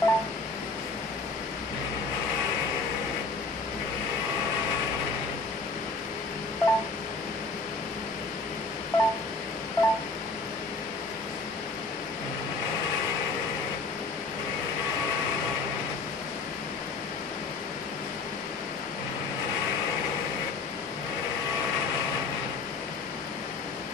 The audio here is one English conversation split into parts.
Bye.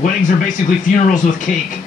Weddings are basically funerals with cake.